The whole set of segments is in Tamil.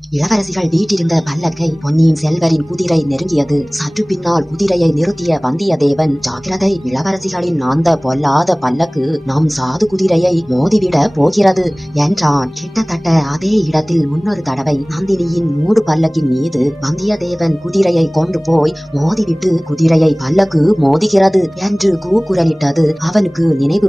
இளவரசிகள் வீட்டிருந்த பல்லக்கை பொன்னியின் செல்வரின் குதிரை நெருங்கியது. சற்று பின்னால் குதிரையை நிறுத்திய வந்தியத்தேவன் ஜாக்கிரதை இளவரசிகளின் அந்த பொல்லாத பல்லக்கு நம் சாது குதிரையை மோதிவிட போகிறது என்றான். கிட்டத்தட்ட அதே இடத்தில் முன்னொரு தடவை நந்தினியின் மூடு பல்லக்கின் மீது வந்தியத்தேவன் குதிரையை கொண்டு போய் மோதிவிட்டு குதிரையை பல்லக்கு மோதுகிறது என்று கூக்குரலிட்டது அவனுக்கு நினைவு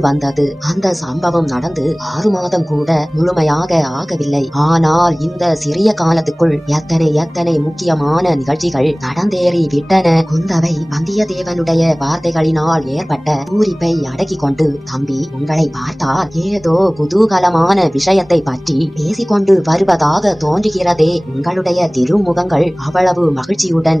வந்தது. அந்த சம்பவம் நடந்து ஆறு மாதம் கூட முழுமையாக ஆகவில்லை. ஆனால் இந்த சிறிய காலத்துக்குள் எத்தனை எத்தனை முக்கியமான நிகழ்ச்சிகள் நடந்தேறி விட்டன குந்தவை வந்தியத்தேவனுடைய வார்த்தைகளினால் ஏற்பட்ட பூரிப்பை அடக்கிக் கொண்டு தம்பி உங்களை பார்த்தால் ஏதோ குதூகலமான விஷயத்தை பற்றி பேசிக்கொண்டு வருவதாக தோன்றுகிறதே. உங்களுடைய திருமுகங்கள் அவ்வளவு மகிழ்ச்சியுடன்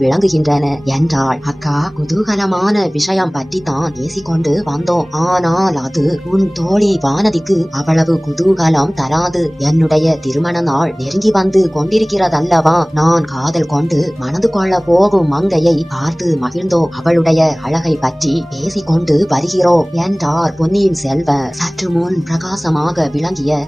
விளங்குகின்றன என்றாள். அக்கா குதூகலமான விஷயம் பற்றி தான் பேசிக்கொண்டு வந்தோம். ஆனால் அது உன் தோழி வானதிக்கு அவ்வளவு குதூகலம் தராது. என்னுடைய திருமண நாள் நெருங்கி வந்து கொண்டிருக்கிறதல்லவா? நான் காதல் கொண்டு மணந்து கொள்ள போகும் மங்கையை பார்த்து மகிழ்ந்தோம் அவளுடைய அழகை பற்றி பேசிக்கொண்டு வருகிறோம் என்றார் பொன்னியின் செல்வர் சற்று முன் பிரகாசமாக விளங்கிய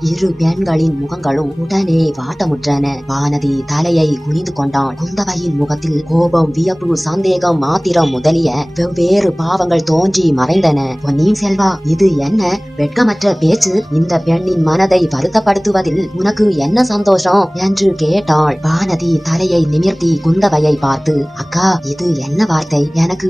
இரு பெண்களின் முகங்களும் உடனே வாட்டமுற்றன. வானதி தலையை குனிந்து கொண்டான் குந்தவையின் முகத்தில் கோபம் வியப்பு சந்தேகம் மாத்திரம் முதலிய வெவ்வேறு பாவங்கள் தோன்றி மறைந்தன. பொன்னியின் செல்வா இது என்ன? வெட்கமற்ற பேச்சு. இந்த பெண்ணின் மனதை வருத்தப்படுத்துவதில் உனக்கு என்ன சந்தோஷம்? என்று கேட்டாள். வானதி தலையை நிமிர்த்தி குந்தவையை பார்த்து அக்கா இது என்ன வார்த்தை? எனக்கு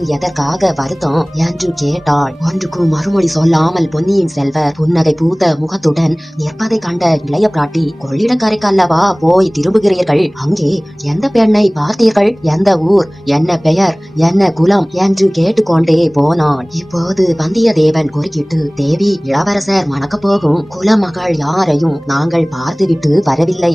எதற்காக வருத்தம்? என்று கேட்டாள். ஒன்றுக்கு மறுமொழி சொல்லாமல் பொன்னியின் செல்வர் புன்னகை பூத்த முகத்துடன் நிற்பதை கண்ட இளைய பிராட்டி கொள்ளிடக்கரைக்கு அல்லவா போய் திரும்புகிறீர்கள்? அங்கே எந்த பெண்ணை பார்த்தீர்கள்? எந்த ஊர்? என்ன பெயர்? என்ன குலம்? என்று கேட்டுக்கொண்டே போனான் இப்போது வந்தியத்தேவன் குறுக்கிட்டு தேவி இளவரசர் மணக்கப் போகும். குலமகள் யாரையும் நாங்கள் பார்த்துவிட்டு வரவில்லை.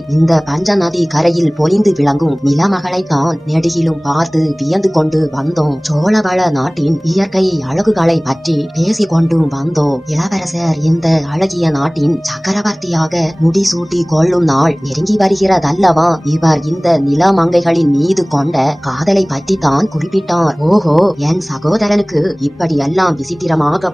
இந்த பஞ்சன நதி கரையில் பொலிந்து விளங்கும் நிலமகளை தான் நெடுகிலும் பார்த்து வியந்து கொண்டு வந்தோம். சோழவள நாட்டின் இயற்கை அழகுகளை பற்றி பேசிக் கொண்டும் வந்தோம். இளவரசர் இந்த அழகிய நாட்டின் சக்கரவர்த்தியாக முடிசூட்டி கொள்ளும் நாள் நெருங்கி வருகிறதல்லவா? இவர் இந்த நிலமங்கைகளின் மீது கொண்ட காதலை பற்றி தான் குறிப்பிட்டார். ஓஹோ என் சகோதரனுக்கு இப்படியெல்லாம் விசித்திரமாக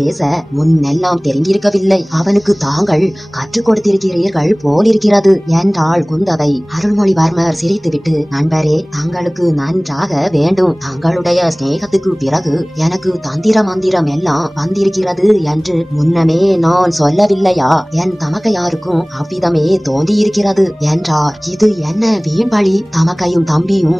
பேச முன்னெல்லாம் தெரிந்திருக்கவில்லை. அவனுக்கு தாங்கள் கற்றுக் கொடுத்திருக்கிறீர்கள் போலிருக்கிறது என்றாள் குந்தவை. அருள்மொழிவர்மர் சிரித்துவிட்டு நண்பரே தங்களுக்கு நன்றாக வேண்டும். தங்களுடைய சிநேகத்துக்கு பிறகு எனக்கு தந்திர மந்திரம் எல்லாம் வந்திருக்கிறது என்று முன்னமே நான் சொல்லவில்லையா? என் தமக்கையாருக்கும் அவ்விதமே தோன்றியிருக்கிறது என்றார். இது என்ன வீண்பழி? தமக்கையும் தம்பியும்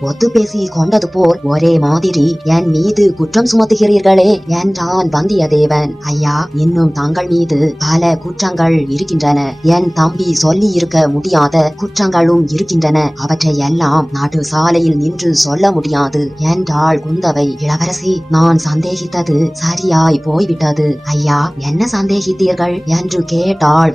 ஒத்து பேசி கொண்டது போல் ஒரே மாதிரி என் மீது குற்றம் சுமத்துகிறீர்களே என்றான் வந்தியத்தேவன். ஐயா இன்னும் தங்கள் மீது பல குற்றங்கள் இருக்கின்றன. என் தம்பி சொல்லி இருக்க முடியாத குற்றங்களும் இருக்கின்றன. அவற்றை எல்லாம் நாட்டு சாலையில் நின்று சொல்ல முடியாது. என்றாள் குந்தவை. இளவரசி நான் சந்தேகித்தது சரியாய் போய்விட்டது. ஐயா என்ன சந்தேகித்தீர்கள்? என்று கேட்டாள்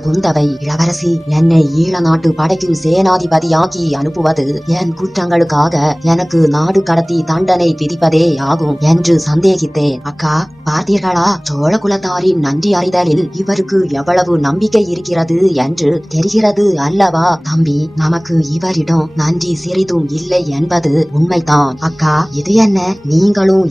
குந்தவை. இளவரசி என்னை ஈழ நாட்டு படைக்கு சேனாதிபதியாக்கி அனுப்புவது என் குற்றங்களுக்காக. எனக்கு நாடு கடத்தி தண்டனை விதிப்பதே ஆகும் என்று சந்தேகித்தேன். அக்கா பார்த்தீர்களா? சோழ குலத்தாரின் நன்றி அறிதலில் இவருக்கு எவ்வளவு நம்பிக்கை இருக்கிறது என்று தெரிகிறது அல்லவா? தம்பி நமக்கு இவரிடம் நன்றி சிறிதும் இல்லை என்பது உண்மைதான். அக்கா இது என்ன? நீங்களும்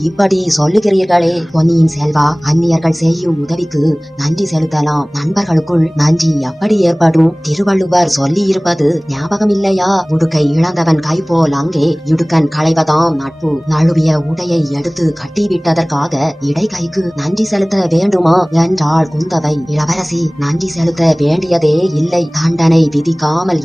இப்படி சொல்லுகிறீர்களே. பொன்னியின் செல்வா அந்நியர்கள் செய்யும் உதவிக்கு நன்றி செலுத்தலாம். நண்பர்களுக்குள் நன்றி எப்படி ஏற்படும்? திருவள்ளுவர் சொல்லி இருப்பது ஞாபகம் இல்லையா உடுக்கை இழந்தவன் கை போல் அங்கே இடுக்கன் களைவதாம் நட்பு. நழுவிய உடையை எடுத்து கட்டிவிட்டதற்காக இடை கைக்கு நன்றி செலுத்த வேண்டுமா? என்றாள் குந்தவை. இளவரசி நன்றி செலுத்த வேண்டியதே இல்லை. தண்டனை விதிக்காமல்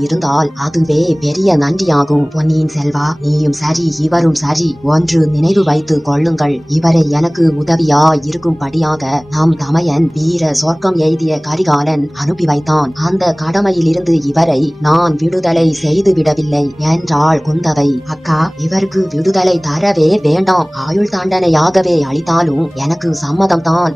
இருந்தால் அதுவே பெரிய நன்றியாகும் பொன்னியின் செல்வா. நீயும் சரி இவரும் சரி. ஒன்று நினைவு வைத்து கொள்ளுங்கள். இவரை எனக்கு உதவியா இருக்கும்படியாக நம் தமையன் வீர சொர்க்கம் எய்திய கரிகாலன் அனுப்பி வைத்தான். அந்த கடமையிலிருந்து இவரை நான் விடுதலை செய்து விடவில்லை என்றாள் குந்தவை. அக்கா இவருக்கு விடுதலை தரவே வேண்டாம். ஆயுள் தண்டனையாகவே அளித்தாலும் எனக்கு சம்மதம் தான்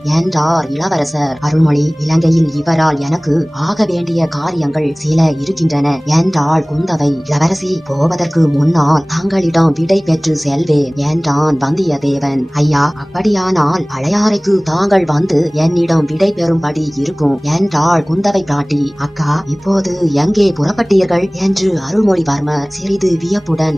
என்றார் இளவரசர். அருள்மொழி இலங்கையில் இவரால் எனக்கு ஆக வேண்டிய காரியங்கள் சில இருக்கின்றன என்றாள் குந்தவை. இளவரசி போவதற்கு முன்னால் தங்களிடம் விடை பெற்று செல்வேன் என்றான் வந்தியத்தேவன். ஐயா அப்படியானால் பழையாறைக்கு தாங்கள் வந்து என்னிடம் விடை பெறும்படி இருக்கும் என்றாள் குந்தவை பிராட்டி அக்கா இப்போது எங்கே புறப்பட்டீர்கள் என்று அருள்மொழிவர்மர் சிறிது வியப்புடன்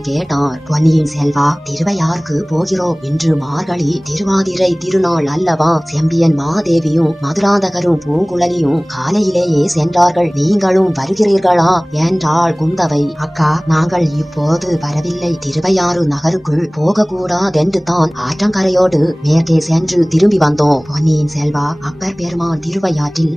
கேட்டார். பொன்னியின் செல்வா திருவையாருக்கு போகிறோம் இன்று மார்கழி திருவாதிரை திருநாள் அல்லவா? செம்பியன் மாதேவியும் மதுராந்தகரும் பூங்குழலியும் காலையிலேயே சென்றார்கள். நீங்களும் வருகிறீர்களா? என்றாள் குந்தவை. அக்கா நாங்கள் இப்போது வரவில்லை. திருவையாறு நகருக்குள் போகக்கூடாதென்று தான் ஆற்றங்கரையோடு மேற்கே சென்று திரும்பி வந்தோம். பொன்னியின் செல்வா அப்பர் பெருமான் திருவையாற்றில்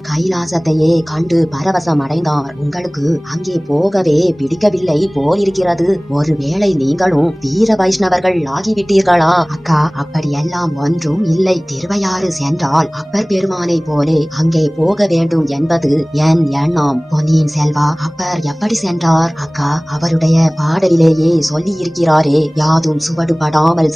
கைலாசத்தையே கண்டு பரவசம் அடைந்தார் உங்களுக்கு அங்கே போகவே பிடிக்கவில்லை போலிருக்கிறது. ஒருவேளை நீங்களும் வீர வைஷ்ணவர்கள் ஆகிவிட்டீர்களா? அக்கா அப்படியெல்லாம் ஒன்றும் இல்லை. திருவையாறு சென்றால் அப்பர் பெருமானை போலே அங்கே போக வேண்டும் என்பது என் எண்ணம். பொன்னியின் செல்வா அப்பர் எப்படி சென்றார்? அக்கா அவருடைய பாடலிலேயே சொல்லி இருக்கிறாரே யாதும் சுவடுபடாமல்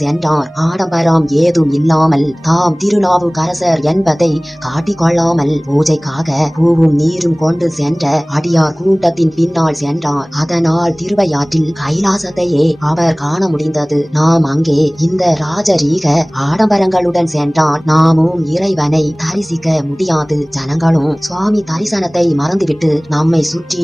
சென்றார். ஆடம்பரம் ஏதும் இல்லாமல் தாம் திருநாவுக்கரசர் என்பதை காட்டிக்கொள்ளாமல் பூஜைக்காக பூவும் நீரும் கொண்டு சென்ற அடியார் கூட்டத்தின் பின்னால் சென்றார். அதனால் திருவையாற்றில் கைலாசத்தையே அவர் காண முடிந்தது. நாம் அங்கே இந்த ராஜரீக ஆடம்பரங்களுடன் சென்றால் நாமும் இறைவனை தரிசிக்க முடியாது. ஜனங்களும் சுவாமி தரிசனத்தை மறந்துவிட்டு நம்மை சுற்றி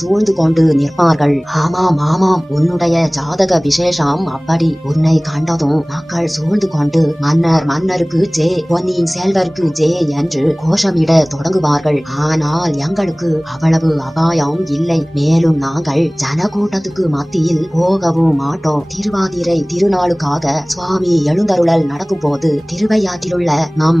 சூழ்ந்து கொண்டு நிற்பார்கள். ஆமாம் ஆமாம். உன்னுடைய ஜாதக விசேஷம் அப்படி உன்னை கண்டதும் மக்கள் சூழ்ந்து கொண்டு மன்னர் மன்னருக்கு ஜே பொன்னியின் செல்வருக்கு ஜே என்று கோஷமிட தொடங்குவார்கள். ஆனால் எங்களுக்கு அவ்வளவு அபாயம் இல்லை. மேலும் நாங்கள் ஜனக்கூட்டத்துக்கு மத்தியில் போகவும் மாட்டோம். திருவாதிரை திருநாளுக்காக சுவாமி எழுந்தருளல் நடக்கும் போது திருவையாற்றிலுள்ள நம்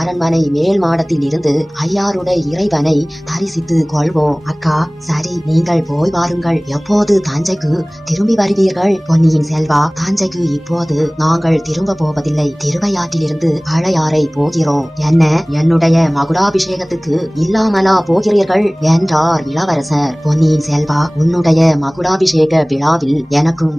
அரண்மனை மேல் மாடத்தில் இருந்து ஐயாருடைய இறைவனை தரிசித்து கொள்வோம். அக்கா சரி நீங்கள் போய் வாருங்கள். எப்போது தஞ்சைக்கு திரும்பி வருவீர்கள் பொன்னியின் செல்வா. தஞ்சைக்கு இப்போது நாங்கள் திரும்ப போவதில்லை. திருவையாற்றிலிருந்து பழையாறை போகிறோம். என்ன? என்னுடைய மகுடாபிஷேகத்துக்கு இல்லாமலா போகிறீர்கள் என்றார் இளவரசர். பொன்னியின் செல்வா உன்னுடைய மகுடாபிஷேக விழாவில் எனக்கும்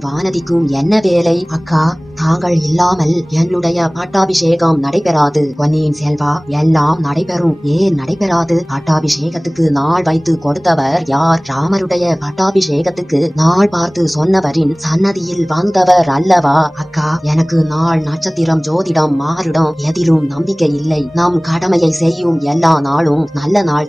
வானதிக்கும் என்ன வேலை அக்கா? தாங்கள் இல்லாமல் என்னுடைய பட்டாபிஷேகம் நடைபெறாது. பொன்னியின் செல்வா எல்லாம் நடைபெறும். ஏன் நடைபெறாது? பட்டாபிஷேகத்துக்கு நாள் வைத்து கொடுத்தவர் யார்? ராமருடைய பட்டாபிஷேகத்துக்கு நாள் பார்த்து சொன்னவரின் சன்னதியில் வந்தவர் அல்லவா? அக்கா எனக்கு நாள் நட்சத்திரம் ஜோதிடம் மாறிடம். எதிலும் நம்பிக்கை இல்லை. நம் கடமையை செய்யும் எல்லா நாளும் நல்ல நாள்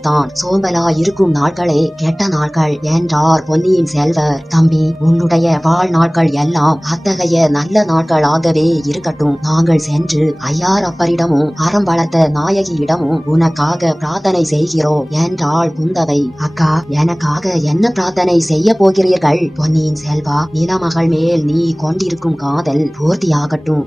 தான் சோம்பலா இருக்கும் நாட்களே கெட்ட நாட்கள் என்றார் பொன்னியின் செல்வர். தம்பி உன்னுடைய வாழ்நாட்கள் எல்லாம் அத்தகைய நல்ல நாட்களாகவே இருக்கட்டும். நாங்கள் சென்று ஐயார் அப்பரிடமும் அறம் வளர்த்த நாயகியிடமும் உனக்காக பிரார்த்தனை செய்கிறோம் என்றாள் குந்தவை. அக்கா எனக்காக என்ன பிரார்த்தனை செய்ய போகிறீர்கள்? பொன்னியின் செல்வா நிலமகள் மேல் நீ கொண்டிருக்கும் காதல் பூர்த்தியாகட்டும்.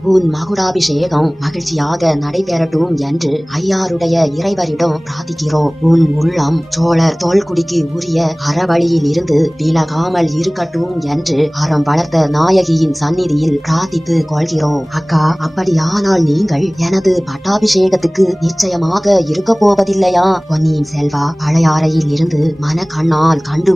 உன் மகுடாபிஷேகம் மகிழ்ச்சியாக நடைபெறட்டும் என்று ஐயாருடைய இறைவரிடம் பிரார்த்திக்கிறோம். உன் உள்ளம் சோழர் தோல்குடிக்கு உரிய அறவழியில் இருந்து விலகாமல் இருக்கட்டும் என்று அறம் வளர்த்த நாயகியின் சந்நிதியில் பிரார்த்தித்து கொள்கிறோம். அக்கா அப்படியானால் நீங்கள் எனது பட்டாபிஷேகத்துக்கு நிச்சயமாக இருக்க போவதில்லையா? பொன்னியின் செல்வா பழையாறையில் இருந்து மன கண்ணால் கண்டு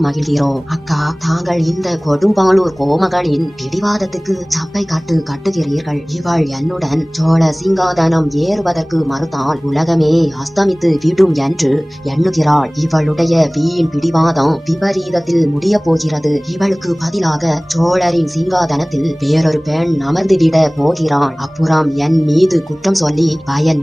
மகிழ்கிறோம். அக்கா தாங்கள் இந்த கொடும்பாளூர் கோமகளின் பிடிவாதத்துக்கு சப்பை கட்டு கட்டுகிறீர்கள். இவள் என்னுடன் சோழ சிங்காதனம் ஏறுவதற்கு மறுத்தால் உலகமே அஸ்தமித்து விடும் என்று எண்ணுகிறாள். இவளுடைய வீண் பிடிவாதம் விபரீதத்தில் முடிய போகிறது இவளுக்கு பதிலாக சோழரின் சிங்காதனத்தில் வேறொரு பெண் அமர்ந்துவிட போகிறாள். அப்புறம் என் மீது குற்றம் சொல்லி பயன்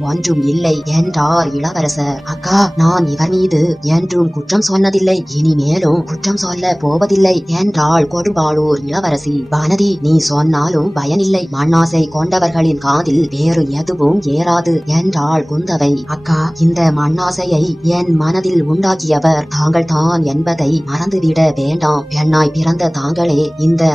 ஒன்றும் இல்லை என்றார் இளவரசர். அக்கா நான் இவர் மீது என்றும் குற்றம் சொன்னதில்லை. இனிமேலும் குற்றம் சொல்ல போவதில்லை என் என்றாள் கொடும்பாளூர் இளவரசி. வானதி நீ சொன்னாலும் பயனில்லை. மண்ணாசை கொண்டவர்களின் காதில் வேறு எதுவும் ஏறாது என்றாள் குந்தவை. அக்கா இந்த மண்ணாசையை என் மனதில் உண்டாக்கியவர் தாங்கள் தான் என்பதை மறந்துவிட வேண்டாம். பெண்ணாய் பிறந்த தாங்களே இந்த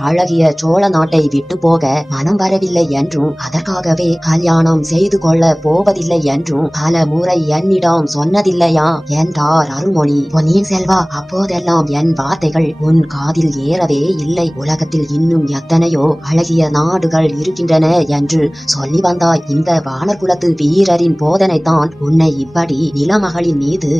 அழகிய சோழ நாட்டை விட்டு போக மனம் வரவில்லை என்றும் அதற்காகவே கல்யாணம் செய்து கொள்ள போவதில்லை என்றும் பல முறை என்னிடம் சொன்னதில்லையா? என்றார் அருள்மொழி. பொன்னியின் செல்வா அப்போதெல்லாம் என் வார்த்தைகள் உன் காதில் ஏறவே இல்லை. உலகத்தில் இன்னும் எத்தனையோ அழகிய நாடுகள் இருக்கின்றன என்று சொல்லி வந்தாய். இந்த வானர்குலத்து வீரரின் வீரரின் போதனைதான் உன்னை இப்படி நிலமகளின் மீது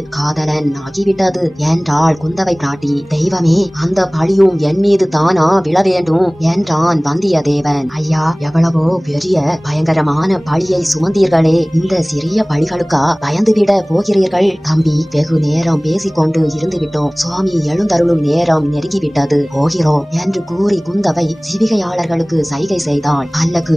காதலன் ஆகிவிட்டது என்றாள் குந்தவை பிராட்டி. தெய்வமே அந்த பழியும் என் மீது தானா விழ வேண்டும் என்றான் வந்தியத்தேவன். ஐயா எவ்வளவோ பெரிய பயங்கரமான பழியை சுமந்தீர்களே. இந்த சிறிய பழிகளுக்கா பயந்துவிட போகிறீர்கள்? தம்பி வெகு நேரம் பேசிக்கொண்டு இருந்து விட்டோம் சுவாமி எழுந்தருளும் நேரம் நெருங்கிவிட்டது. போகிறோம் என்று கூறி குந்தவை சிவிகையாளர்களுக்கு சைகை செய்தாள். பல்லக்கு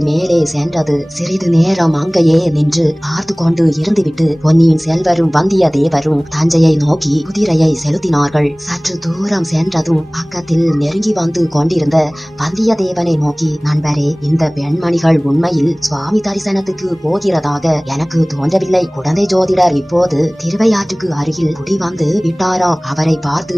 மேலே சென்றது. சிறிது நேரம் அங்கேயே நின்று பார்த்து கொண்டு இருந்துவிட்டு பொன்னியின் செல்வரும் வந்தியத்தேவரும் தஞ்சையை நோக்கி குதிரையை செலுத்தினார்கள். சற்று தூரம் சென்றதும் பக்கத்தில் நெருங்கி வந்து கொண்டிருந்த வந்தியத்தேவனை நோக்கி நண்பரே இந்த பெண்மணிகள் உண்மையில் சுவாமி தரிசனத்துக்கு போகிறதாக எனக்கு தோன்றவில்லை. குழந்தை ஜோதிடர் இப்போது திருவையாற்றுக்கு அருகில் குடி வந்து விட்டாராம் அவரை பார்த்து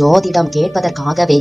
ஜோதிடம் கேட்பதற்காகவே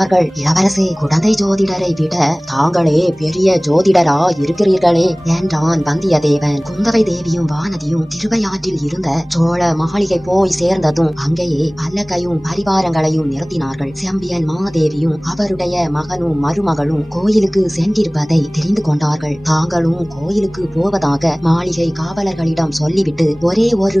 சொன்னார்கள் இளவரசே குழந்தை ஜோதிடரை விட தாங்களே பெரிய ஜோதிடரா இருக்கிறீர்களே என்றான் வந்தியத்தேவன். குந்தவை தேவியும் வானதியும் திருவையாற்றில் இருந்த சோழ மாளிகை போய் சேர்ந்ததும் அங்கேயே பல்லக்கையும் பரிவாரங்களையும் நிறுத்தினார்கள். செம்பியன் மாதேவியும் அவருடைய மகனும் மருமகளும் கோயிலுக்கு சென்றிருப்பதை தெரிந்து கொண்டார்கள். தாங்களும் கோயிலுக்கு போவதாக மாளிகை காவலர்களிடம் சொல்லிவிட்டு ஒரே ஒரு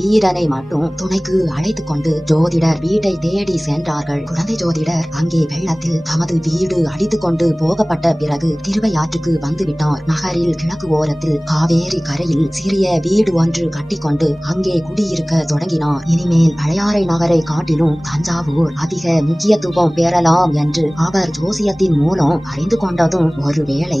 வீரனை மட்டும் துணைக்கு அழைத்து கொண்டு ஜோதிடர் வீட்டை தேடி சென்றார்கள். குழந்தை ஜோதிடர் அங்கே வெள்ள வெள்ளத்தில் தமது வீடு அடித்துக் கொண்டு போகப்பட்ட பிறகு திருவையாற்றுக்கு வந்துவிட்டார். நகரில் கிழக்கு ஓரத்தில் காவேரி கரையில் சிறிய வீடு ஒன்று கட்டிக்கொண்டு அங்கே குடியிருக்க தொடங்கினார். இனிமேல் பழையாறை நகரை காட்டிலும் தஞ்சாவூர் அதிக முக்கியத்துவம் பெறலாம் என்று அவர் ஜோசியத்தின் மூலம் அறிந்து கொண்டதும் ஒருவேளை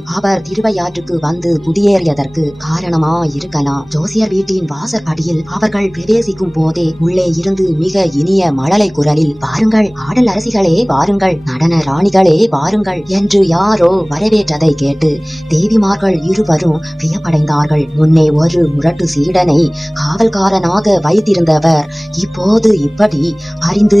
அவர் திருவையாற்றுக்கு வந்து குடியேறியதற்கு காரணமா இருக்கலாம் ஜோசியர் வீட்டின் வாசற்படியில் அவர்கள் பிரவேசிக்கும் போதே உள்ளே இருந்து மிக இனிய மழலை குரலில் வாருங்கள் ஆடல் அரசிகளே வாருங்கள் நடன ராணிகளே வாருங்கள் என்று யாரோ வரவேற்றதை கேட்டு தேவிமார்கள் இருவரும் வியப்படைந்தார்கள். முன்னே ஒரு முரட்டு சீடனை காவல்காரனாக வைத்திருந்தவர் இப்போது இப்படி அறிந்து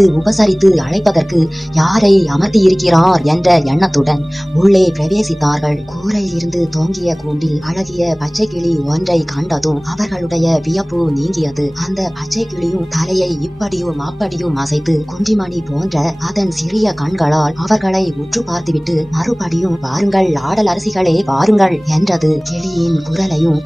உபசரித்து அழைப்பதற்கு யாரை அமர்த்தியிருக்கிறார் என்ற எண்ணத்துடன் உள்ளே பிரவேசித்தார்கள். கூரையில் இருந்து தொங்கிய கூண்டில் அழகிய பச்சை கிளி ஒன்றை கண்டதும் அவர்களுடைய வியப்பு நீங்கியது. அந்த பச்சை கிளியும் தலையை இப்படியும் அப்படியும் அசைத்து குன்றிமணி போன்ற அதன் சிறிய கண்களால் அவர்களை உற்று பார்த்துவிட்டு மறுபடியும் வாருங்கள் ஆடல் அரசிகளே வாருங்கள் என்றது. கிளியின் குரலையும்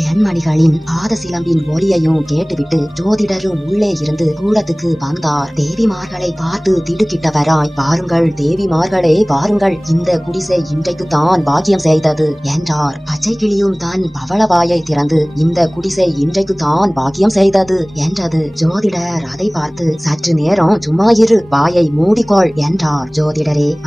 பெண்மணிகளின் பாத சிலம்பின் ஒலியையும் கேட்டுவிட்டு ஜோதிடரும் உள்ளே இருந்து கூடத்துக்கு வந்தார். தேவிமார்களை பார்த்து திடுக்கிட்டவராய் வாருங்கள் தேவிமார்களே வாருங்கள் இந்த குடிசை இன்றைக்கு தான் பாக்கியம் செய்தது என்றார். பச்சை கிளியும் தன் பவளவாயை திறந்து இந்த குடிசை இன்றைக்கு தான் பாக்கியம் செய்தது என்றது. ஜோதிடர் அதை பார்த்து சற்று நேரம் சும்மா இரு வாயை மூடிக்கொள் என்றார். ஜோதிடர்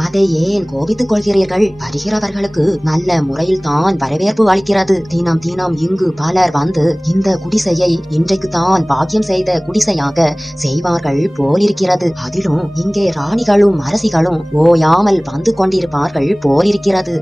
அதை ஏன் கோபித்துக் கொள்கிறீர்கள்? வருகிறவர்களுக்கு நல்ல முறையில் தான் வரவேற்பு அளிக்கிறது. தினம் தினம் இங்கு பலர் வந்து இந்த குடிசையை இன்றைக்கு தான் பாக்கியம் செய்த குடிசையாக செய்வார்கள் போலிருக்கிறது. அதிலும் இங்கே ராணிகளும் அரசிகளும் ஓயாமல் வந்து கொண்டிருப்பார்கள் போலிருக்கிறது.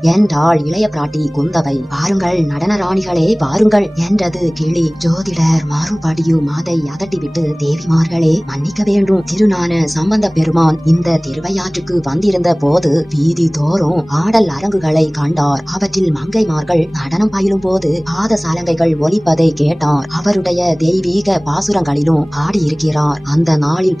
என்றாள் இளைய பிராட்டி குந்தவை. பாருங்கள் நடன ராணிகளே பாருங்கள் என்றது கிளி. ஜோதிடர் மறுபடியும் அதை அதட்டிவிட்டு தேவிமார்களே மன்னிக்க வேண்டும். திருநான சம்பந்த பெருமான் இந்த திருவையாற்றுக்கு வந்திருந்த போது வீதி தோறும் ஆடல் அரங்குகளை கண்டார். அவற்றில் மங்கைமார்கள் நடனம் பயிலும் போது பாத சலங்கைகள் ஒலிப்பதை கேட்டார். அவருடைய தெய்வீக பாசுரங்களிலும் ஆடியிருக்கிறார். அந்த நாளில்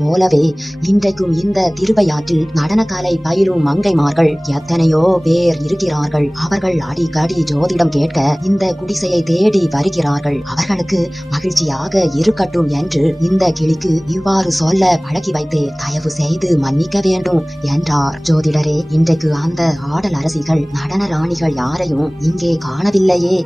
போலவே இன்றைக்கும் இந்த திருவையாற்றில் நடனக்கலை பயிலும் மங்கைமார்கள் எத்தனையோ பேர் இருக்கிறார்கள். அவர்கள் அடிக்கடி ஜோதிடம் கேட்க இந்த குடிசையை தேடி வருகிறார்கள். அவர்களுக்கு மகிழ்ச்சியாக இருக்கட்டும் என்று இந்த கிளிக்கு இவ்வாறு சொல்ல பழகி வைத்து தயவு செய்து மன்னிக்க வேண்டும் என்றார். ஜோதிடரே இன்றைக்கு அந்த ஆடல் அரசிகள் நடன ராணிகள் யாரையும் இங்கே காணவில்லையே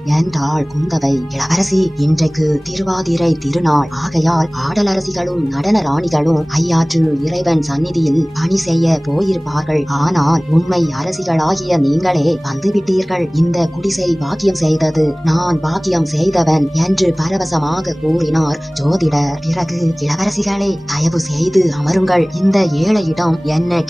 என்றாள் குந்தவை. இளவரசி இன்றைக்கு திருவாதிரை திருநாள். ஆகையால் ஆடல் அரசிகளும் நடன ராணிகளும் ஐயாற்று இறைவன் சந்நிதியில் பணி செய்ய போயிருப்பார்கள். ஆனால் உண்மை அரசிகளாகிய நீங்களே வந்துவிட்டீர்கள். இந்த குடிசை பாக்கியம் செய்தது நான் பாக்கியம் செய்தவன் என்று பரவசமாக கூறினார் ஜோதிடர். பிறகு இளவரசிகளே தயவு செய்து அமருங்கள். இந்த ஏழையிடம் என்ன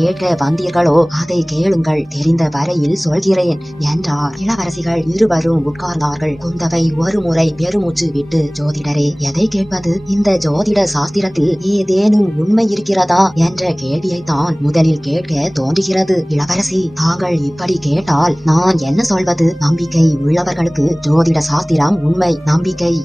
கேட்க வந்தீர்களோ? அதை கேளுங்கள். தெரிந்த வரையில் சொல்கிறேன் என்றார். இளவரசிகள் இருவரும் உட்கார்ந்தார்கள். குந்தவை ஒரு முறை பெருமூச்சு விட்டு ஜோதிடரே எதை கேட்பது? இந்த ஜோதிட சாஸ்திரத்தில் ஏதேனும் உண்மை இருக்கிறதா? என்ற கேள்வியை தான் முதலில் கேட்க தோன்றுகிறது. இளவரசி தாங்கள் இப்படி கேட்டால் நான் என்ன சொல்வது? நம்பிக்கை உள்ளவர்களுக்கு ஜோதிட சாஸ்திரம் உண்மை. நம்பிக்கை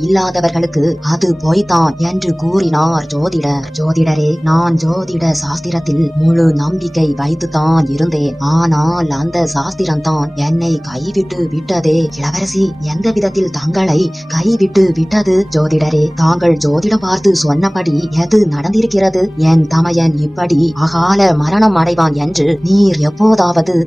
இல்லாதவர்களுக்கு அது பொய்தான் என்று கூறினார் ஜோதிடர். ஜோதிடரே நான் ஜோதிட சாஸ்திரத்தில் முழு நம்பிக்கை வைத்துதான் இருந்தேன். ஆனால் அந்த சாஸ்திரம்தான் என்னை கைவிட்டு விட்டதே. இளவரசி எந்த விதத்தில் தங்களை கைவிட்டு விட்டது? ஜோதிடரே தாங்கள் ஜோதிடம் பார்த்து சொன்னபடி எது நடந்திருக்கிறது? என் தமையன் இப்படி அகால மரணம் அடைவான் என்று நீர் எப்போதாவது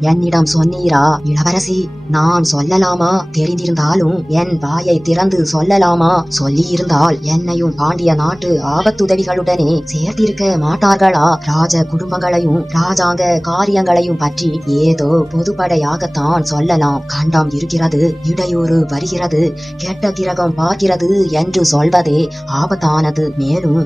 என்னிடம் சொன்னீரா? இளவரசி நான் சொல்லலாமா? தெரிந்திருந்தாலும் என் வாயை திறந்து சொல்லலாமா? சொல்லியிருந்தால் என்னையும் பாண்டிய நாட்டு ஆபத்துதவிகளுடனே சேர்த்திருக்க மாட்டார்களா? ராஜ குடும்பங்களையும் ராஜாங்க காரியங்களையும் பற்றி ஏதோ பொதுப்படையாகத்தான் சொல்லலாம். கண்டம் இருக்கிறது இடையூறு வருகிறது கெட்ட கிரகம் பார்க்கிறது என்று சொல்வதே ஆபத்தானது. மேலும்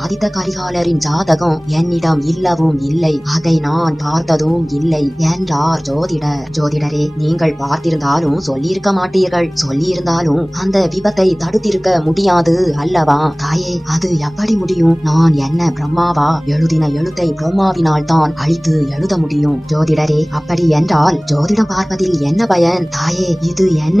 ஆதித்த கரிகாலரின் ஜாதகம் என்னிடம் இல்லவும் இல்லை. அதை நான் பார்த்ததும் இல்லை என்றார் ஜோதிடர். ஜோதிடரே நீங்கள் பார்த்திருந்தாலும் சொல்லியிருக்க மாட்டீர்கள். சொல்லியிருந்தாலும் அந்த விபத்தை தடுத்திருக்க முடியாது அல்லவா? தாயே அது எப்படி முடியும்? நான் என்ன பிரம்மாவா? எழுதின எழுத்தை பிரம்மாவினால் தான் அழித்து எழுத முடியும். ஜோதிடரே அப்படி என்றால் ஜோதிடம் பார்ப்பதில் என்ன பயன்? தாயே இது என்ன?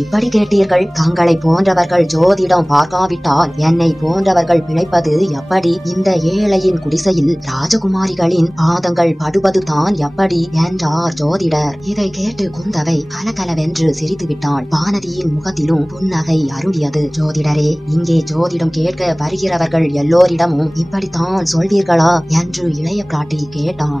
இப்படி கேட்டீர்கள். தங்களை போன்றவர்கள் ஜோதிடம் பார்க்காவிட்டால் என்னை போன்றவர்கள் பிழைப்பது எப்படி? இந்த ஏழையின் குடிசையில் ராஜகுமாரிகளின் பாதங்கள் படுவது தான் எப்படி? என்றார் ஜோதிடர். இதை கேட்டு குந்தவை கலகலவென்று சிரித்துவிட்டாள். வானதியின் முகத்திலும் புன்னகை அருளியது. ஜோதிடரே இங்கே ஜோதிடம் கேட்க வருகிறவர்கள் எல்லோரிடமும் இப்படித்தான் சொல்வீர்களா? என்று இளைய பிராட்டி கேட்டான்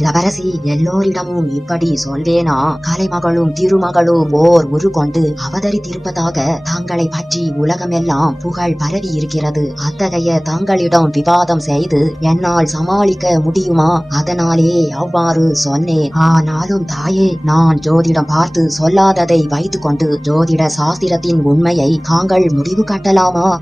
இளவரசி எல்லோரிடமும் இப்படி சொல்வேனா? கலைமகளும் திருமகளும் ஓர் உருகொண்டு அவதரித்திருப்பதாக தங்களை பற்றி உலகமெல்லாம் புகழ் பரவி இருக்கிறது அத்தகைய தங்களிடம் விவாதம் செய்து என்னால் சமாளிக்க முடியுமா? அதனாலே அவ்வாறு சொன்னேன். ஆனாலும் தாயே நான் ஜோதிடம் பார்த்து சொல்லாததை வைத்துக்கொண்டு ஜோதிட சாஸ்திரத்தின் உண்மையை தாங்கள் முடிவு கட்டலாமா?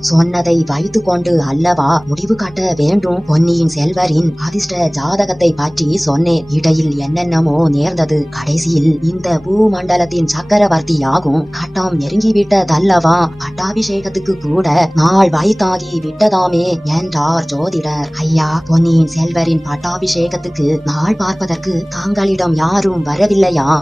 சொன்னதை வைத்துக்கொண்டு அல்லவா முடிவு கட்ட வேண்டும்? பொன்னியின் செல்வரின் அதிர்ஷ்ட ஜாதகத்தை பற்றி சொன்னேன். இடையில் என்னென்னமோ நேர்ந்தது. கடைசியில் இந்த பூமண்டலத்தின் சக்கரவர்த்தியாகும். கட்டம் நெருங்கிவிட்டதல்லவா? பட்டாபிஷேகத்துக்கு கூட நாள் வயதாகி விட்டதாமே என்றார் ஜோதிடர். ஐயா பொன்னியின் செல்வரின் பட்டாபிஷேகத்துக்கு நாள் பார்ப்பதற்கு தாங்களிடம் யாரும் வரவில்லையா?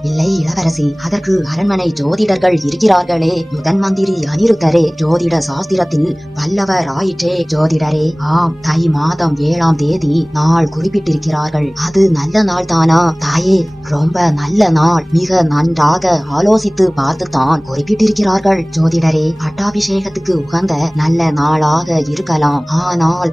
இல்லை இளவரசி. அதற்கு அரண்மனை ஜோதிடர்கள் இருக்கிறார்களே. முதன் மந்திரி அனிருத்தரே. ஜோதிட சாஸ்திரத்தில் வல்லவர் ஆயிற்றே ஜோதிடரே. ஆம் தை மாதம் ஏழாம் தேதி நாள் குறிப்பிட்டிருக்கிறார்கள். அது நல்ல நாள் தானா தாயே ரொம்ப நல்ல நாள். மிக நன்றாக ஆலோசித்து பார்த்துத்தான் குறிப்பிட்டிருக்கிறார்கள். ஜோதிடரே பட்டாபிஷேகத்துக்கு உகந்த நல்ல நாளாக இருக்கலாம். ஆனால்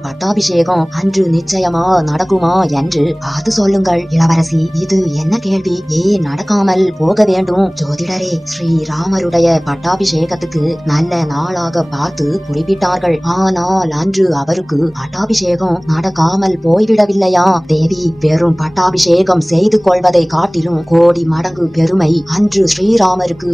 பட்டாபிஷேகம் அன்று நிச்சயமா நடக்குமா என்று பார்த்து சொல்லுங்கள். இளவரசி இது என்ன கேள்வி? ஏன் நடக்காமல் போக வேண்டும்? ஜோதிடரே ஸ்ரீராமருடைய பட்டாபிஷேகத்துக்கு நல்ல நாளாக பார்த்து குறிப்பிட்டார்கள். ஆனால் அன்று அவருக்கு பட்டாபிஷேகம் நடக்காமல் போய்விடவில்லையா? தேவி வெறும் பட்டாபிஷேகம் செய்து கொள்வதை காட்டிலும் கோடி மடங்கு பெருமை அன்று ஸ்ரீராமருக்கு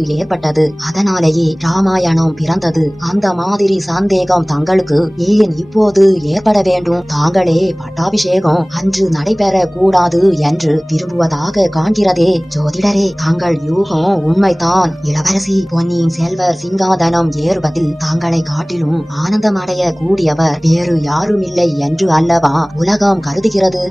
ஏற்பட்டது. அதனாலேயே ராமாயணம் பிறந்தது. அந்த மாதிரி சந்தேகம் தங்களுக்கு ஏன் இப்போது ஏற்பட வேண்டும்? தாங்களே பட்டாபிஷேகம் அன்று நடைபெற கூடாது என்று விரும்புவதாக காண்கிறதே. ஜோதிடரே தங்கள் யூகம் உண்மைதான். இளவரசி பொன்னியின் செல்வர் சிங்காதனம் ஏறுவதில் தாங்களை காட்டிலும் ஆனந்தமடைய கூடியவர் வேறு யாருமில்லை என்று அல்லவா உலகம் கருதுகிறது?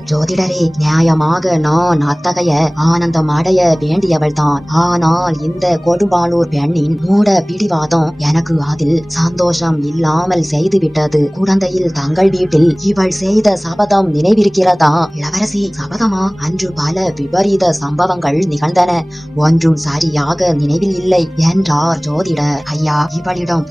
ஜோதிடரே நியாயமாக நான் அத்தகைய ஆனந்தம் அடைய வேண்டியவள்தான். ஆனால் இந்த கொடுபாலூர் பெண்ணின் மூட பிடிவாதம் எனக்கு அதில் சந்தோஷம் இல்லாமல் செய்துவிட்டது. குழந்தையில் தங்கள் வீட்டில் இவள் செய்த சபதம் நினைவிருக்கிறதா? இளவரசி சபதமா? அன்று பல விபரீத சம்பவங்கள் நிகழ்ந்தன. ஒன்றும் சரியாக நினைவில் இல்லை என்றார் ஜோதிடர். ஐயா இவளிடம்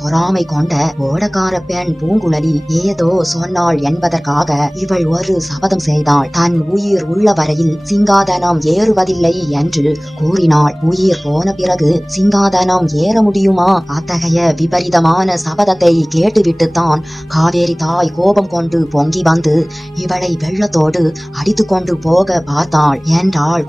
பொறாமை கொண்ட ஓடக்கார பெண் பூங்குழலி ஏதோ சொன்னாள் என்பதற்காக இவள் ஒரு சபதம் செய்தாள். தன் உயிர் உள்ள வரையில் சிங்காதனம் ஏறுவதில்லை என்று கூறினாள். உயிர் போன பிறகு சிங்காதனம் ஏற முடியுமா? அத்தகைய விபரீதமான சபதத்தை கேட்டுவிட்டுத்தான் காவேரி தாய் கோபம் கொண்டு பொங்கி வந்து இவளை வெள்ளத்தோடு அடித்துக் கொண்டு போக பார்த்தாள். என்றாள்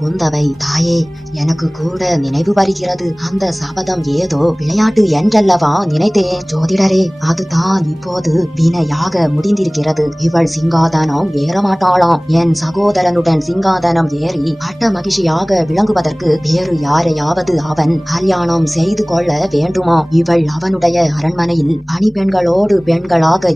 குந்தவை தாயே எனக்கு கூட நினைவு வருகிறது. அந்த சபதம் ஏதோ விளையாட்டு என்றல்லவா நினைத்தேன். ஜோதிடரே அதுதான் இப்போது வினையாக முடிந்திருக்கிறது. இவள் சிங்காதனம் ஏறமாட்டாளாம். என் சகோதரனுடன் சிங்காதனம் ஏறி பட்ட மகிழ்ச்சியாக விளங்குவதற்கு வேறு யாரையாவது அவன் கல்யாணம் செய்து கொள்ள வேண்டுமா? இவள் அவனுடைய அரண்மனையில் பணிப்பெண்களோடு பெண்களாக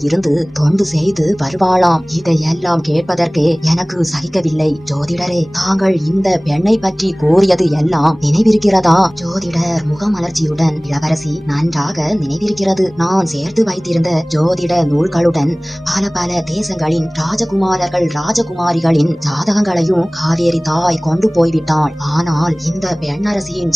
இருந்து தொண்டு செய்து வருவாளாம். இதையெல்லாம் கேட்பதற்கே எனக்கு சகிக்கவில்லை. ஜோதிடரே தாங்கள் இந்த பெண்ணை பற்றி கூறியது எல்லாம் நினைவிருக்கிறதா? ஜோதிடர் முகமலர்ச்சியுடன் இளவரசி நன்றாக நினைவிருக்கிறது. நான் சேர்த்து வைத்திருந்த ஜோதிட நூல்களுடன் பல பல தேசங்களின் ராஜகுமாரர்கள் ராஜகுமாரிகளின் ஜாதகங்களையும் காவேரி தாய் கொண்டு போய்விட்டாள். ஆனால் இந்த பெண்ணரசியின்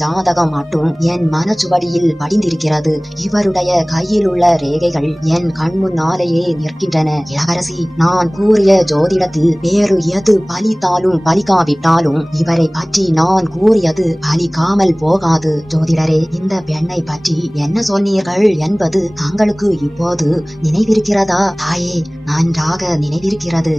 ஜாதகம் மட்டும் என் மனச்சுவடியில் படிந்திருக்கிறது இவருடைய கையில் உள்ள ரேகைகள் என் கண் முன்னாலேயே நிற்கின்றன. இளவரசி நான் கூறிய ஜோதிடத்தில் வேறு எது பலித்தாலும் பலிக்காவிட்டாலும் இவரை பற்றி நான் கூறியது பலிக்காமல் போகாது. ஜோதிடரே இந்த பெண்ணை பற்றி என்ன சொன்னீர்கள் என்பது தங்களுக்கு இப்போது நினைவிருக்கிறதா? தாயே நன்றாக நினைவிருக்கிறது.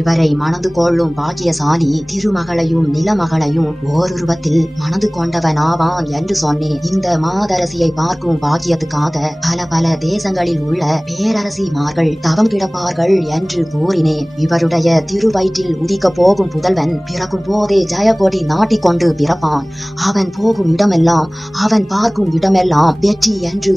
இவரை மணந்து கொள்ளும் பாக்கியசாலி திருமகளையும் நிலமகளையும் ஓருருவத்தில் மனது கொண்டவனாவான் என்று சொன்னேன். இந்த மாதரசியை பார்க்கும் பாக்கியத்துக்காக பல பல தேசங்களில் உள்ள பேரரசிமார்கள் தவம் கிடப்பார்கள் என்று கூறினேன். இவருடைய திருவயிற்றில் உதிக்க போகும் புதல்வன் பிறக்கும் போதே ஜெயகோடி நாட்டிக்கொண்டு பிறப்பான். அவன் போகும் இடமெல்லாம் அவன் பார்க்கும் இடமெல்லாம் வெற்றி என்று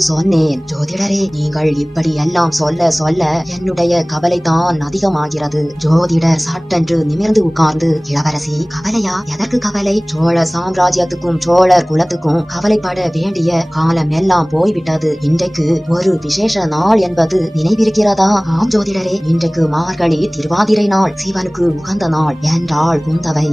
சொன்னேன். ஜோதிடரே நீங்கள் இப்படி எல்லாம் சொல்ல சொல்ல என்னுடைய கவலை தான் அதிகமாகிறது. ஜோதிடர் சட்டென்று நிமிர்ந்து உட்கார்ந்து இளவரசி கவலையா எதற்கு கவலை? சோழ சாம்ராஜ்யத்துக்கும் சோழர் குலத்துக்கும் கவலைப்பட வேண்டிய காலம் எல்லாம் போய்விட்டது. இன்றைக்கு ஒரு விசேஷ நாள் என்பது நினைவிருக்கிறதா? ஆம் ஜோதிடரே இன்றைக்கு மார்கழி திருவாதிரை நாள் சிவனுக்கு உகந்த நாள் என்றாள் குந்தவை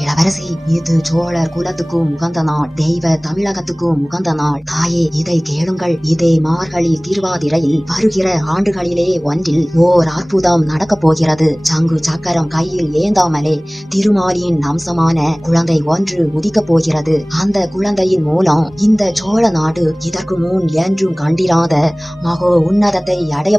இளவரசி இது சோழர் குலத்துக்கும் உகந்த நாள் தெய்வ தமிழகத்துக்கும் உகந்த நாள். தாயே இதை கேளுங்கள். இதே மார்கழி திருவாதிரையில் வருகிற ஆண்டுகளிலே ஒன்றில் ஓர் அற்புதம் நடக்கப் போகிறது. சங்கு சக்கரம் கையில் ஏந்தாமலே திருமாலியின் அம்சமான குழந்தை ஒன்று உதிக்கப் போகிறது. அந்த குழந்தையின் மூலம் இந்த சோழ நாடு இதற்கு முன் என்றும் கண்டிராத மகோ உன்னதத்தை அடைய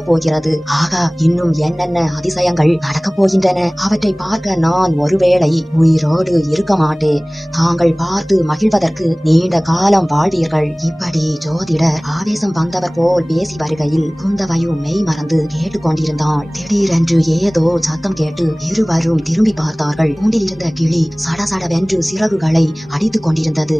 போகிறது. ஆகா இன்னும் என்னென்ன அதிசயங்கள் நடக்கப் போகின்றன? அவற்றை பார்க்க நான் ஒருவேளை உயிரோடு இருக்க மாட்டேன். தாங்கள் பார்த்து மகிழ்வதற்கு நீண்ட காலம் வாழ்வீர்கள். இப்படி ஜோதிடர் ஆவேசம் வந்தவர் போல் பேசி வருகையில் குந்தவையும் மெய் மறந்து கேட்டுக்கொண்டிருந்தாள் திடீரென்று ஏதோ சத்தம் கேட்டு இருவரும் திரும்பி பார்த்தார்கள். கூண்டில் இருந்த கிளி சடசடவென்று சிறகுகளை அடித்துக் கொண்டிருந்தது.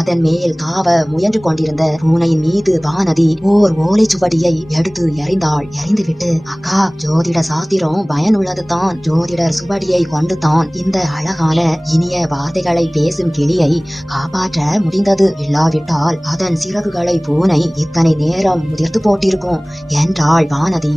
அதன் மேல் தாவ முயன்று கொண்டிருந்த பூனையின் மீது வானதி ஓர் ஓலை சுவடியை எடுத்து எறிந்தாள். எறிந்துவிட்டு அக்கா ஜோதிட சாஸ்திரம் பயனுள்ளது தான் ஜோதிடர் சுவடியை கொண்டு தான் இந்த அழகான இனிய வார்த்தைகளை பேசும் கிளியை காப்பாற்ற முடிந்தது. இல்லாவிட்டால் அதன் சிறகுகளை பூனை இத்தனை நேரம் முதிர்த்து போட்டிருக்கும் என்றாள் வானதி.